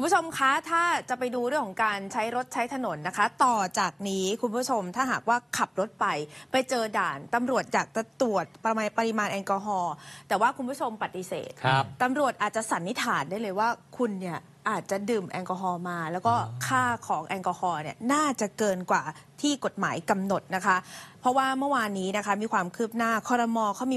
คุณผู้ชมคะถ้าจะไปดูเรื่องของการใช้รถใช้ถนนนะคะ ต่อจากนี้คุณผู้ชมถ้าหากว่าขับรถไป ไปเจอด่านตำรวจอยากจะตรวจประมาณปริมาณแอลกอฮอล์แต่ว่าคุณผู้ชมปฏิเสธครับตำรวจอาจจะสันนิษฐานได้เลยว่าคุณเนี่ย อาจจะดื่มแอลกอฮอล์มา แล้วก็ค่าของแอลกอฮอล์เนี่ยน่าจะเกินกว่าที่กฎหมายกำหนดนะคะ เพราะว่าเมื่อวานนี้นะคะมีความคืบหน้าคอรมอเขามี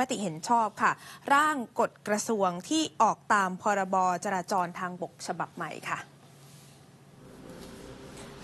มติเห็นชอบค่ะ ร่างกฎกระทรวงที่ออกตามพรบจราจรทางบกฉบับใหม่ค่ะ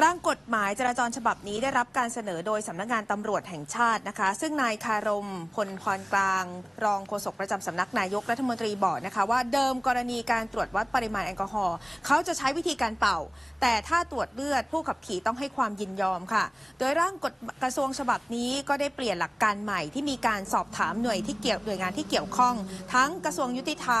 ร่างกฎหมายจราจรฉบับนี้ได้รับการเสนอโดยสำนักงานตำรวจแห่งชาตินะคะ ซึ่งนายคารมพลพรกลาง รองโฆษกประจำสำนักนายกรัฐมนตรีบอกนะคะ ว่าเดิมกรณีการตรวจวัดปริมาณแอลกอฮอล์เขาจะใช้วิธีการเป่า แต่ถ้าตรวจเลือดผู้ขับขี่ต้องให้ความยินยอมค่ะ โดยร่างกฎกระทรวงฉบับนี้ก็ได้เปลี่ยนหลักการใหม่ที่มีการสอบถามหน่วยที่เกี่ยวหน่วยงานที่เกี่ยวข้อง ทั้งกระทรวงยุติธรร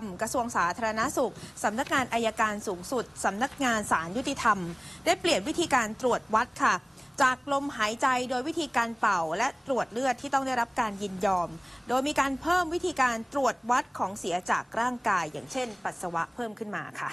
ม กระทรวงสาธารณสุขสำนักงานอายการสูงสุดสำนักงานศาลยุติธรรม ได้เปลี่ยนวิธีการตรวจวัดค่ะ จากลมหายใจโดยวิธีการเป่า และตรวจเลือดที่ต้องได้รับการยินยอม โดยมีการเพิ่มวิธีการตรวจวัดของเสียจากร่างกาย อย่างเช่น ปัสสาวะเพิ่มขึ้นมาค่ะ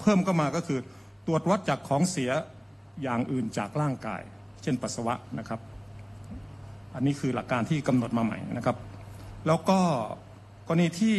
เพิ่มเข้ามาก็คือ ตรวจวัดจากของเสียอย่างอื่นจากร่างกาย เช่นปัสสาวะนะครับ อันนี้คือหลักการที่กำหนดมาใหม่นะครับ แล้วก็กรณีที่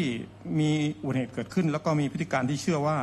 มีอุบัติเหตุเกิดขึ้น แล้วก็มีพฤติการที่เชื่อว่า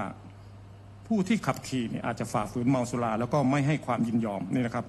ผู้ที่ขับขี่เนี่ยอาจจะฝ่าฝืนเมาสุรา แล้วก็ไม่ให้ความยินยอมนี่นะครับ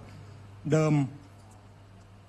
เดิม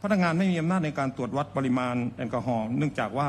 พนักงานไม่มีอำนาจในการตรวจวัดปริมาณแอลกอฮอล์เนื่องจากว่า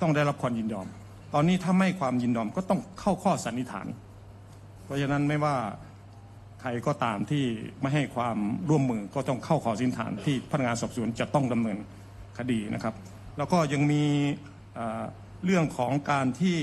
ต้องได้รับความยินยอม ตอนนี้ถ้าไม่ความยินยอมก็ต้องเข้าข้อสันนิษฐาน เพราะฉะนั้นไม่ว่าใครก็ตามที่ไม่ให้ความร่วมมือก็ต้องเข้าขอสินฐาน ที่พนักงานสอบสวนจะต้องดำเนินคดีนะครับ แล้วก็ยังมีเรื่องของการที่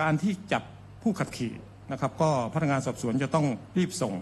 การที่จับ ผู้ขับขี่นะครับ ก็พนักงานสอบสวนจะต้องรีบส่ง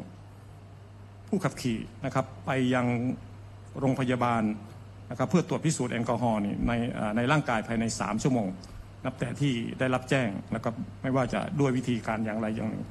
ผู้ขับขี่นะครับ ไปยังโรงพยาบาลนะครับ เพื่อตรวจพิสูจน์แอลกอฮอล์นี่ในในร่างกายภายใน 3 ชั่วโมง นับแต่ที่ได้รับแจ้งนะครับไม่ว่าจะด้วยวิธีการอย่างไรอย่างหนึ่ง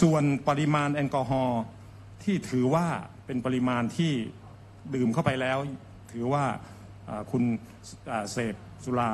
ส่วนปริมาณแอลกอฮอล์ที่ถือว่าเป็นปริมาณที่ดื่มเข้าไปแล้ว ถือว่าคุณเสพสุรา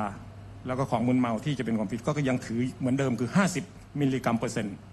แล้วก็ของมึนเมาที่จะเป็นความผิดก็ยังถือเหมือนเดิมคือ 50 มิลลิกรัมเปอร์เซ็นต์โทษ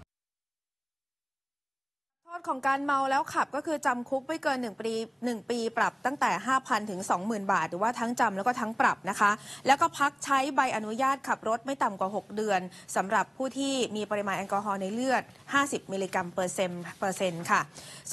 ของการเมาแล้วขับก็คือจำคุกไม่เกิน 1 ปี 1 ปีปรับตั้งแต่ 5,000 ถึง 20,000 บาท หรือว่าทั้งจำแล้วก็ทั้งปรับนะคะ แล้วก็พักใช้ใบอนุญาตขับรถไม่ต่ำกว่า 6 เดือนสำหรับผู้ที่มีปริมาณแอลกอฮอล์ในเลือด 50 มิลลิกรัมเปอร์เซ็นต์เปอร์เซ็นต์ค่ะ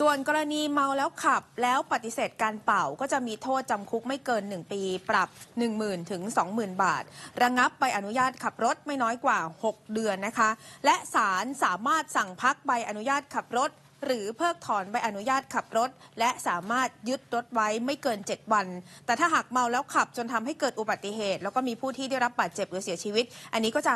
ส่วนกรณีเมาแล้วขับแล้วปฏิเสธการเป่าก็จะมีโทษจำคุกไม่เกิน 1 ปี ปรับ 10,000 ถึง 20,000 บาท ระงับใบอนุญาตขับรถไม่น้อยกว่า 6 เดือนนะคะ และศาลสามารถสั่งพักใบอนุญาตขับรถ หรือเพิกถอนใบอนุญาตขับรถ และสามารถยึดรถไว้ไม่เกิน 7 วัน แต่ถ้าหากเมาแล้วขับจนทำให้เกิดอุบัติเหตุ แล้วก็มีผู้ที่ได้รับบาดเจ็บหรือเสียชีวิต อันนี้ก็จะ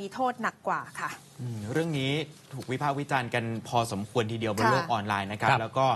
มีโทษหนักกว่าค่ะอืมเรื่องนี้ถูกวิพากษ์วิจารณ์กันพอสมควรทีเดียวบนค่ะโลกออนไลน์นะครับครับ แล้วก็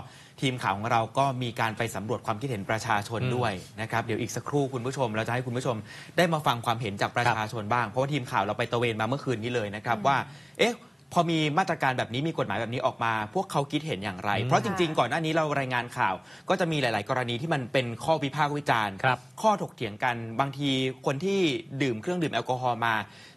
ทีมข่าวของเราก็มีการไปสำรวจความคิดเห็นประชาชนอืมด้วยนะครับเดี๋ยวอีกสักครู่คุณผู้ชม เราจะให้คุณผู้ชมได้มาฟังความเห็นจากประชาชนบ้าง เพราะว่าทีมข่าวเราไปตระเวนมาเมื่อคืนนี้เลยนะครับว่า เอ๊ะ พอมีมาตรการแบบนี้มีกฎหมายแบบนี้ออกมา พวกเขาคิดเห็นอย่างไรอืมเพราะจริง ๆ ก่อนหน้านี้เรารายงานข่าว ก็จะมีหลาย ๆ กรณีที่มันเป็นข้อวิพากษ์วิจารณ์ ครับ ข้อถกเถียงกันบางทีคนที่ดื่มเครื่องดื่มแอลกอฮอล์มา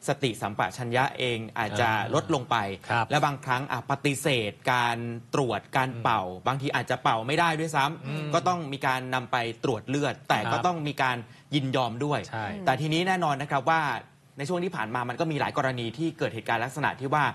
สติสัมปชัญญะเองอาจจะอ่าลดลงไป ครับ และบางครั้งอะปฏิเสธ การตรวจการเป่า บางทีอาจจะเป่าไม่ได้ด้วยซ้ำอืมก็ต้องมีการนำไปตรวจเลือด แต่ครับก็ต้องมีการยินยอมด้วย ใช่ แต่ทีนี้แน่นอนนะครับว่าในช่วงที่ผ่านมามันก็มีหลายกรณีที่เกิดเหตุการณ์ลักษณะที่ว่า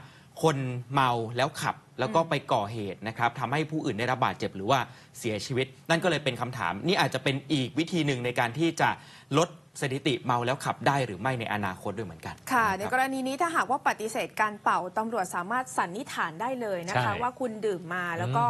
คนเมาแล้วขับแล้วก็ไปก่อเหตุนะครับทำให้ผู้อื่นได้รับบาดเจ็บหรือว่าเสียชีวิต นั่นก็เลยเป็นคำถาม นี่อาจจะเป็นอีกวิธีหนึ่งในการที่จะลดสถิติเมาแล้วขับได้หรือไม่ในอนาคตด้วยเหมือนกันค่ะนะในครับกรณีนี้ถ้าหากว่าปฏิเสธการเป่าตำรวจสามารถสันนิษฐานได้เลยนะคะใช่ว่าคุณดื่มมาแล้วก็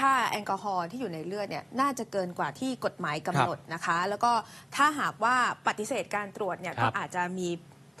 ค่าแอลกอฮอล์ที่อยู่ในเลือดเนี่ยน่าจะเกินกว่าที่กฎหมายกำหนดนะคะ แล้วก็ถ้าหากว่าปฏิเสธการตรวจเนี่ยครัก็บอาจจะมี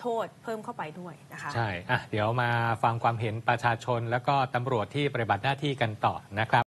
โทษเพิ่มเข้าไปด้วยนะคะ ใช่อะเดี๋ยวมาฟังความเห็นประชาชน แล้วก็ตำรวจที่ปฏิบัติหน้าที่กันต่อนะครับ